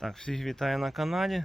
Так, всіх вітаю на каналі.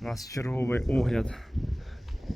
У нас черговий огляд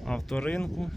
авторинку.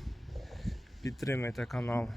Підтримуйте канал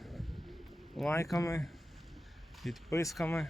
лайками, підписками,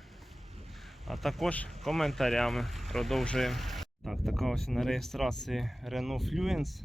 а також коментарями. Продовжуємо. Так, така ось на реєстрації Renault Fluence.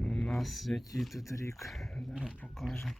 У нас який тут рік. Зараз покажемо.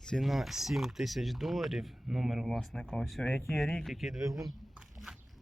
Ціна 7 тисяч доларів, номер власника. Ось. Який рік, який двигун?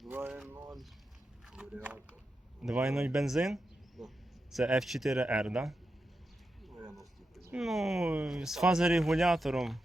2.0 варіатор. 2.0 бензин? Це F4R, да? Ну, з фазорегулятором.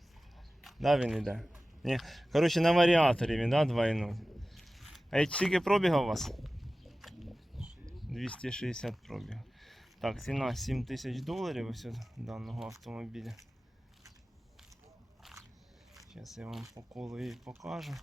Да, він йде. Ні. Коротше, на варіаторі він, да, 2.0. А скільки пробіга у вас? 260 пробіг. Так, ціна 7 тисяч доларів ось даного автомобіля. Зараз я вам по колу її покажу.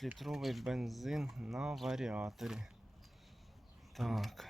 Двохлітровий бензин на варіаторі. Так.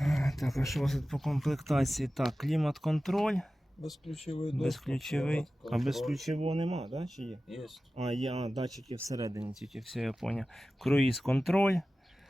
Е, Так, а що у вас тут по комплектації? Так, клімат-контроль, Безключовий доступ. безключовий. А безключового нема, да? Чи є? Є. А, є а, датчики всередині тільки, все я поняв. Круїз контроль,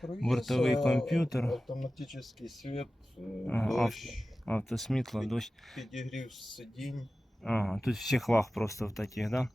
Бортовий а, комп'ютер. Автоматичний світ, е, дощ, автосмітло, дощ. підігрів сидінь. Ага, тут в чехлах просто в таких, да?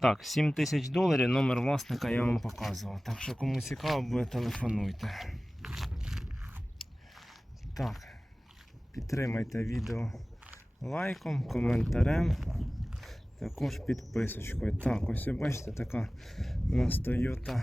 Так, 7 тисяч доларів, номер власника я вам показував. Так що кому цікаво буде, телефонуйте. Так, підтримайте відео лайком, коментарем, також підписочкою. Так, ось ви бачите, така у нас Toyota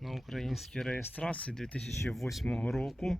на українській реєстрації 2008 року.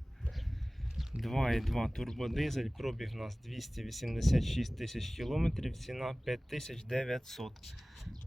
2,2 турбодизель, пробіг у нас 286 тисяч кілометрів, ціна 5900.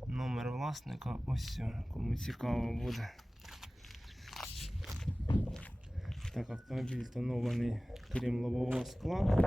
Номер власника ось кому цікаво буде. Так, автомобіль тонований, крім лобового скла.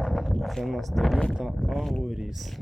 Це у нас Toyota Auris.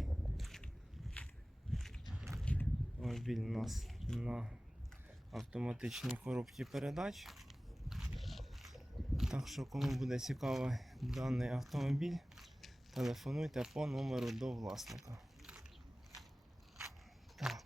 Автомобіль у нас на автоматичній коробці передач. Так що, кому буде цікавий даний автомобіль, телефонуйте по номеру до власника. Так.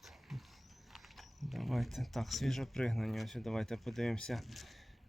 Давайте. Так, свіже пригнані. Ось давайте подивимося.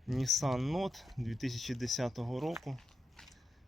Nissan Note 2010 року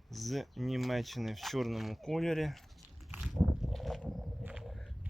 з Німеччини в чорному кольорі.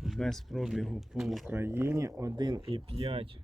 Без пробігу по Україні 1,5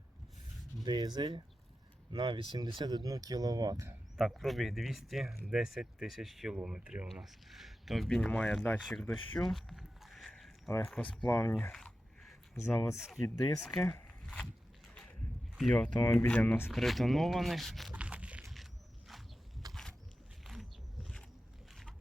дизель на 81 кВт. Так, пробіг 210 тисяч кілометрів у нас. Автомобіль має датчик дощу, легкосплавні заводські диски. Пів автомобіля у нас притонований.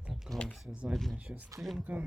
Така ось задня частинка.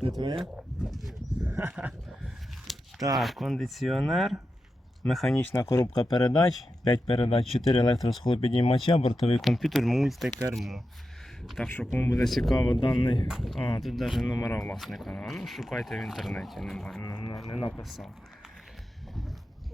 Це твоя? Так, кондиціонер, механічна коробка передач, 5 передач, 4 електросхолопідіймача, бортовий комп'ютер, мультикермо. Так що кому буде цікаво даний. А, тут навіть номера власника. Ну, шукайте в інтернеті, немає, не, не- не написав.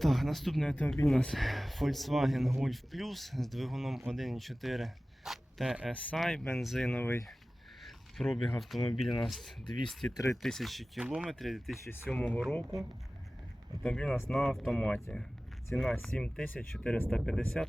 Так, наступний автомобіль у нас Volkswagen Golf Plus з двигуном 1.4 TSI бензиновий. Пробіг автомобіля у нас 203 тисячі кілометрів 2007 року. Автомобіль у нас на автоматі. Ціна 7450.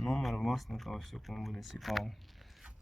Номер власника, ось кому буде цікаво.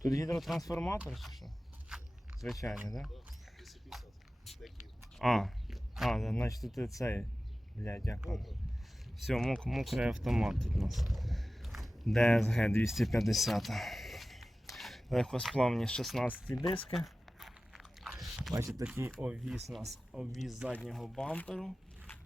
Тут гідротрансформатор чи що? Звичайний, так? А, а, значить тут цей. Бля, дякую. Все, мок, мокрий автомат тут у нас. DSG 250. Легкосплавні 16 диски. Бачите, такий обвіз у нас обвіз заднього бамперу,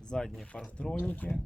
задні парктроніки,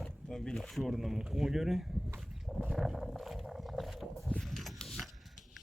автомобіль в чорному кольорі.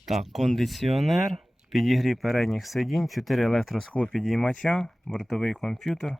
Так, кондиціонер, підігрів передніх сидінь, 4 електросхлопідіймача, бортовий комп'ютер.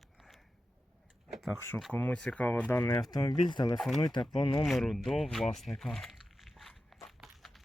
Так що, кому цікаво даний автомобіль, телефонуйте по номеру до власника.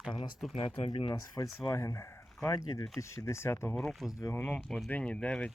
Так, наступний автомобіль у нас Volkswagen Caddy 2010 року з двигуном 1,9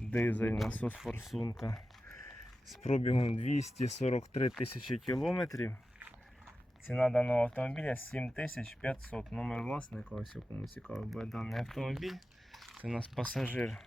дизель насос форсунка. З пробігом 243 тисячі кілометрів. Ціна даного автомобіля 7500. Номер власника, ось кому цікавий буде даний автомобіль. Це у нас пасажир.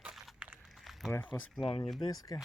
Легкосплавні диски.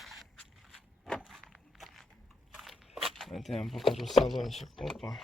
Давайте я вам покажу салончик. Опа.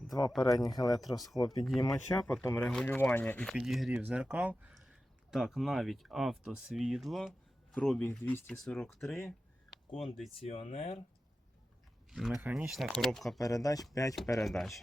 Два передніх електросклопідіймача, потім регулювання і підігрів зеркал. Так, навіть автосвітло, пробіг 243, кондиціонер, механічна коробка передач, 5 передач.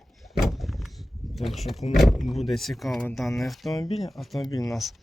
Так що кому буде цікаво даний автомобіль, автомобіль у нас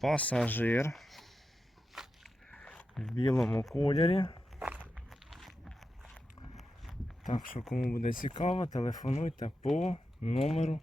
пасажир в білому кольорі. Так що кому буде цікаво, телефонуйте по номеру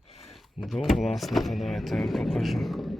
до власника. Давайте я вам покажу.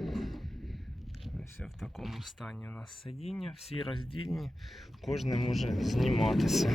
Такому стані у нас сидіння, всі роздільні, кожне може зніматися.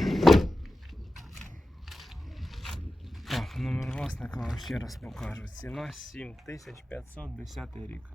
Так, номер власника вам ще раз покажу. Ціна 7510 рік.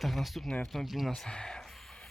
Так, наступний автомобіль у нас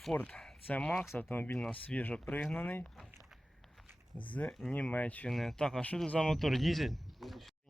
Ford C-Max, автомобіль у нас свіжо пригнаний з Німеччини. Так, а що це за мотор? Дізель?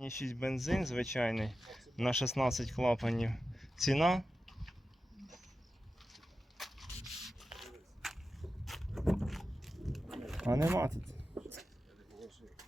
6 бензин звичайний на 16 клапанів. Ціна? А нема тут.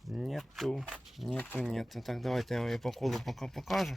Нету, нету, нету. Так, давайте я вам по колу поки покажу.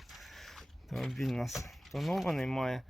Автомобіль у нас тонований, має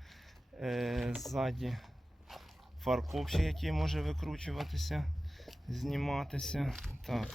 е, ззаді фаркопчик, який може викручуватися, зніматися. Так,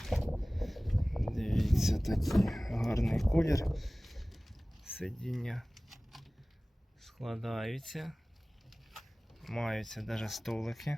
дивіться, такий гарний колір. Сидіння складаються. Маються навіть столики,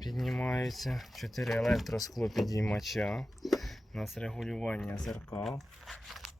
піднімаються. 4 електроскло підіймача. У нас регулювання зеркал,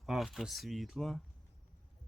автосвітло,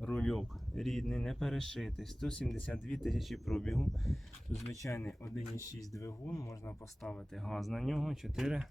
рульок рідний, не перешитий, 172 тисячі пробігу. Тут звичайний 1,6 двигун, можна поставити газ на нього. 4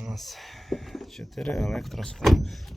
у нас 4 електроскло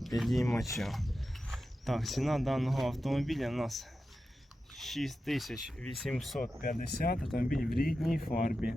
підіймача. Так, ціна даного автомобіля у нас 6850 автомобіль в рідній фарбі.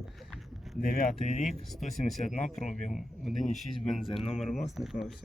9 рік, 171 пробігу, 1,6 бензин. Номер власника ось.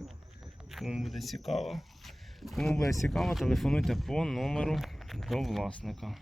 Кому буде цікаво. Кому буде цікаво, телефонуйте по номеру до власника.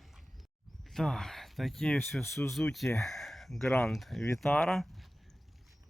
Так, такі ось Suzuki Grand Vitara.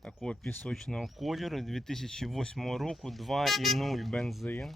Такого пісочного кольору 2008 року 2,0 бензин.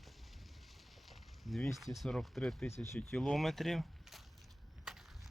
243 тисячі кілометрів.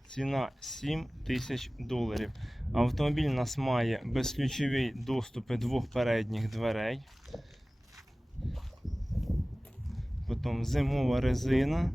Ціна 7 тисяч доларів. Автомобіль у нас має безключові доступи двох передніх дверей. Потім зимова резина.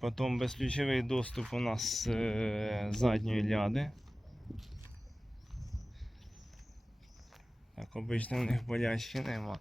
Потім безключовий доступ у нас е, задньої ляди. Так, обично в них болячки нема.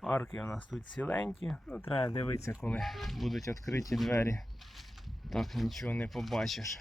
Арки у нас тут ціленькі. Ну, треба дивитися, коли будуть відкриті двері. Так нічого не побачиш.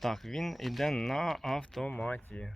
Так, він йде на автоматі.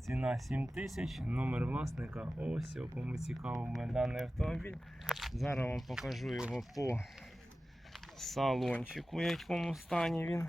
Ціна 7 тисяч, номер власника. Ось, кому цікаво даний автомобіль. Зараз вам покажу його по салончику, в якому стані він.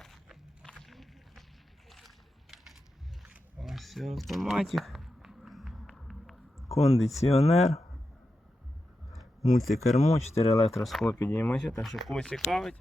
Ось автоматик. Кондиціонер. Мультикермо, 4 електроскло підіймача, так що кого цікавить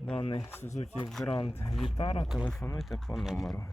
даний Suzuki Grand Vitara, телефонуйте по номеру.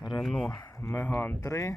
Renault Megane 3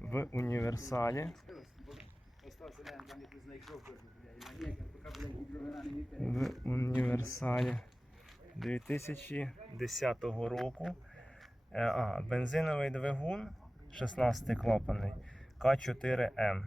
в універсалі. В універсалі 2010 року. Е, А, бензиновий двигун 16 клапаний К4М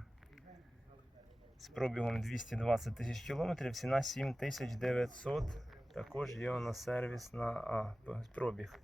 з пробігом 220 тисяч кілометрів, ціна 7900. Також є нас сервісна а, пробіг.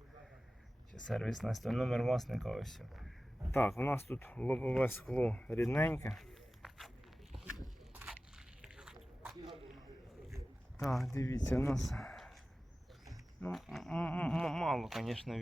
Чи сервісна номер власника ось. Так, у нас тут лобове скло рідненьке. Так, дивіться, у нас ну, мало, звісно,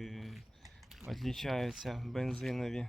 відрізняються бензинові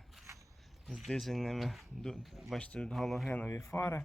з дизельними. Бачите, галогенові фари.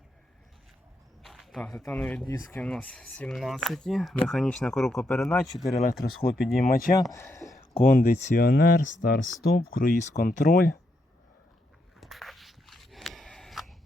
Так, титанові диски у нас 17, механічна коробка передач, 4 електросхлопідіймача, кондиціонер, старт-стоп, круїз контроль.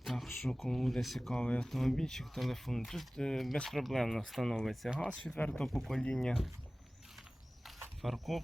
Так що, кому буде цікавий автомобільчик, телефон. Тут е, безпроблемно встановиться газ четвертого покоління. Фаркоп.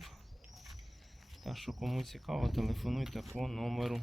Так що, кому цікаво, телефонуйте по номеру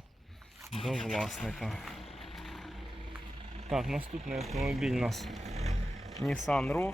до власника. Так, наступний автомобіль у нас Nissan Rogue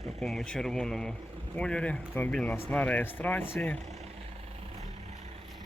в такому червоному кольорі. Автомобіль у нас на реєстрації.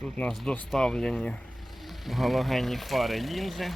Тут у нас доставлені галогенні фари лінзи.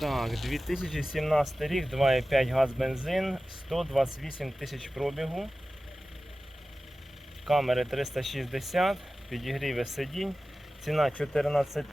Так, 2017 рік, 2,5 газ бензин, 128 тисяч пробігу. Камери 360, підігріви сидінь. Ціна 14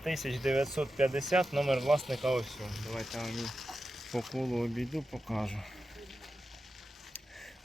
950, номер власника ось. Давайте я по колу обійду, покажу.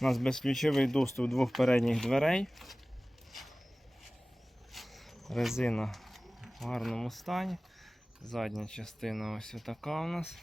У нас безключовий доступ двох передніх дверей. Резина в гарному стані. Задня частина ось така у нас.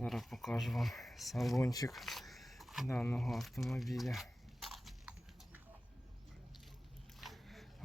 Зараз покажу вам салончик даного автомобіля.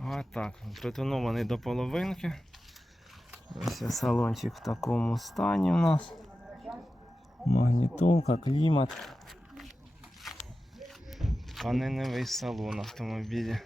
А так, притонований до половинки. Ось салончик в такому стані у нас. Магнітолка, клімат. Тканиневий салон автомобіля.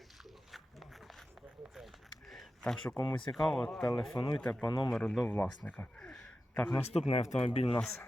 Так що кому цікаво, телефонуйте по номеру до власника. Так, наступний автомобіль у нас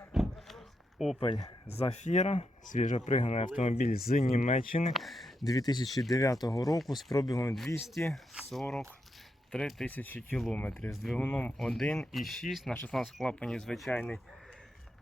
Opel Zafira, свіжопригнаний автомобіль з Німеччини 2009 року з пробігом 243 тисячі кілометрів з двигуном 1,6 на 16 клапанів звичайний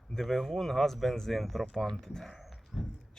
двигун, газ, бензин, пропан тут.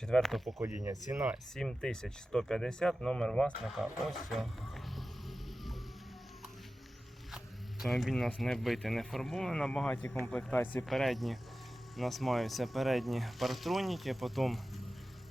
Четвертого покоління. Ціна 7150, номер власника ось. цього. Автомобіль у нас не битий, не фарбований на багатій комплектації. Передні у нас маються передні партроніки, потім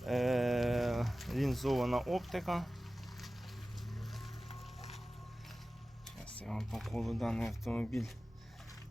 е- лінзована оптика. Зараз я вам по колу даний автомобіль.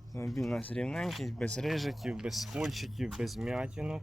Автомобіль у нас рівненький, без рижиків, без скольчиків, без м'ятінок.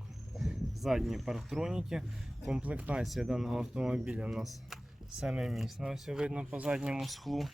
Задні партроніки. Комплектація даного автомобіля у нас семимісна, ось видно по задньому склу.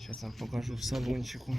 Зараз вам покажу в салончику.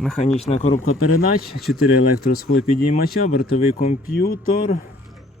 Механічна коробка передач, 4 електросхлопідіймача, бортовий комп'ютер,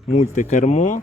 мультикермо.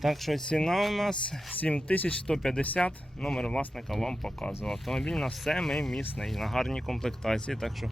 Так що ціна у нас 7150, номер власника вам показував. Автомобіль у нас семимісний на гарній комплектації, так що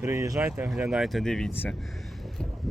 приїжджайте, оглядайте, дивіться.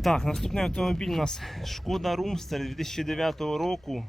Так, наступний автомобіль у нас Шкода Румстер 2009 року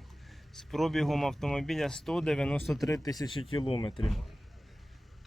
з пробігом автомобіля 193 тисячі кілометрів.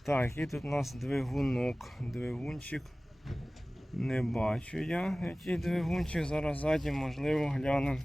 Так, і тут у нас двигунок. Двигунчик. Не бачу я, який двигунчик. Зараз ззаді, можливо, глянемо.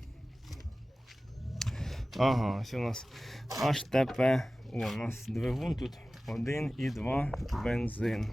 Ага, ось у нас HTP. О, у нас двигун тут 1,2 бензин.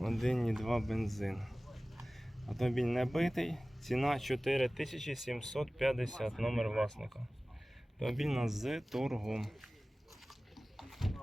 1,2 бензин. Автомобіль не битий, ціна 4750, номер власника. Автомобіль у нас з торгом.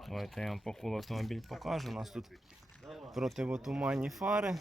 Давайте я вам по колу автомобіль покажу. У нас тут противотуманні фари.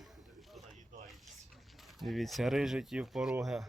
Дивіться, рижиків пороги.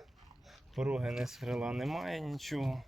Пороги не з немає нічого.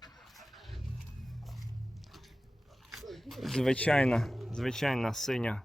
Звичайна, звичайна синя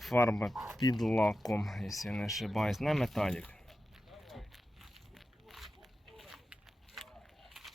фарба під лаком, якщо я не ошибаюсь, не металік.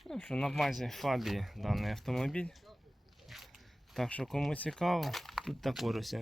Ну, що на базі Фабії даний автомобіль. Так що кому цікаво, тут також ось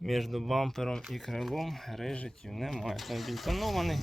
між бампером і крилом рижиків немає. Автомобіль тонований.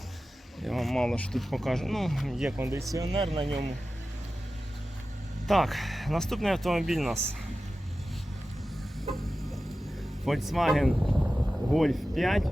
Я вам мало що тут покажу. Ну, є кондиціонер на ньому. Так, наступний автомобіль у нас Volkswagen Golf 5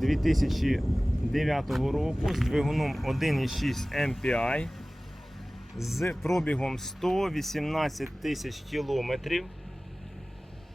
2009 року з двигуном 1,6 MPI з пробігом 118 тисяч кілометрів.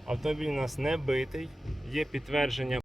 Автомобіль у нас не битий, є підтвердження